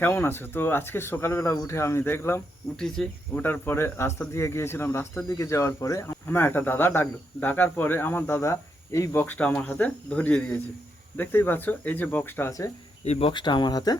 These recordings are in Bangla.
কেমন আছো? তো আজকে সকালবেলা উঠে আমি দেখলাম, উঠেছি ওঠার পরে রাস্তা দিয়ে গিয়েছিলাম। রাস্তার দিকে যাওয়ার পরে আমার একটা দাদা ডাকলো। ডাকার পরে আমার দাদা এই বক্সটা আমার হাতে ধরিয়ে দিয়েছে। দেখতেই পাচ্ছ, এই যে বক্সটা আছে, এই বক্সটা আমার হাতে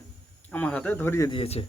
আমার হাতে ধরিয়ে দিয়েছে।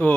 তো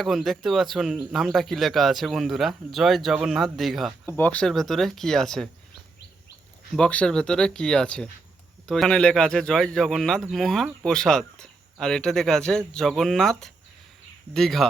এখন দেখতে পাচ্ছ নামটা কি লেখা আছে বন্ধুরা? জয় জগন্নাথ দীঘা। বক্সের ভেতরে কি আছে? বক্সের ভেতরে কি আছে? তো এখানে লেখা আছে, জয় জগন্নাথ মহাপ্রসাদ। আর এটা লেখা আছে, জগন্নাথ দীঘা।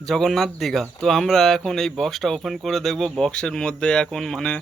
জগন্নাথ দীঘা। তো আমরা এখন এই বক্সটা ওপেন করে দেখব বক্সের মধ্যে এখন মানে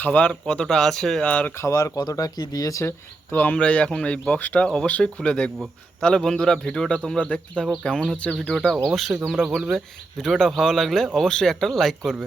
খাবার কতটা আছে আর খাবার কতটা কি দিয়েছে। তো আমরা এখন এই বক্সটা অবশ্যই খুলে দেখব। তাহলে বন্ধুরা, ভিডিওটা তোমরা দেখতে থাকো, কেমন হচ্ছে ভিডিওটা অবশ্যই তোমরা বলবে। ভিডিওটা ভালো লাগলে অবশ্যই একটা লাইক করবে।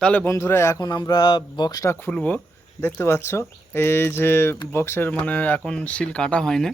তাহলে বন্ধুরা, এখন আমরা বক্সটা খুলবো। দেখতে পাচ্ছ? এই যে বক্সের মানে এখন সিল কাটা হয়নি।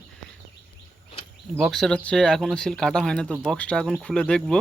বক্সের হচ্ছে এখনও সিল কাটা হয়নি, তো বক্সটা এখন খুলে দেখব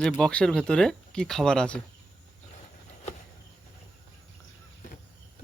যে বক্সের ভেতরে কি খাবার আছে।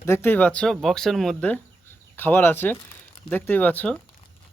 দেখতেই পাচ্ছ বক্সের মধ্যে খাবার আছে। দেখতেই পাচ্ছ,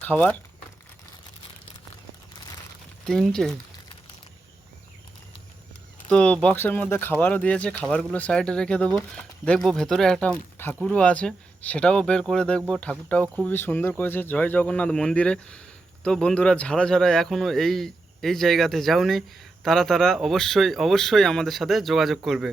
খাবার তিনটে। তো বক্সের মধ্যে খাবারও দিয়েছে, খাবারগুলো সাইডে রেখে দেবো। দেখব ভেতরে একটা ঠাকুরও আছে, সেটাও বের করে দেখব। ঠাকুরটাও খুবই সুন্দর করেছে, জয় জগন্নাথ মন্দিরে। তো বন্ধুরা, যারা যারা এখনও এই এই জায়গাতে যাওনি, তারা তারা অবশ্যই অবশ্যই আমাদের সাথে যোগাযোগ করবে।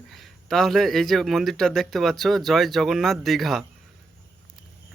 তাহলে এই যে মন্দিরটা দেখতে পাচ্ছ, জয় জগন্নাথ দীঘা।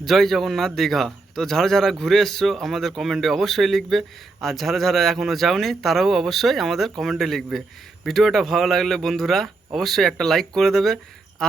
জয় জগন্নাথ দীঘা। তো যারা যারা ঘুরে এসছো আমাদের কমেন্টে অবশ্যই লিখবে। আর যারা যারা এখনও যাওনি, তারাও অবশ্যই আমাদের কমেন্টে লিখবে। ভিডিওটা ভালো লাগলে বন্ধুরা অবশ্যই একটা লাইক করে দেবে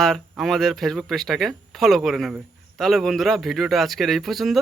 আর আমাদের ফেসবুক পেজটাকে ফলো করে নেবে। তাহলে বন্ধুরা, ভিডিওটা আজকের এই পর্যন্ত।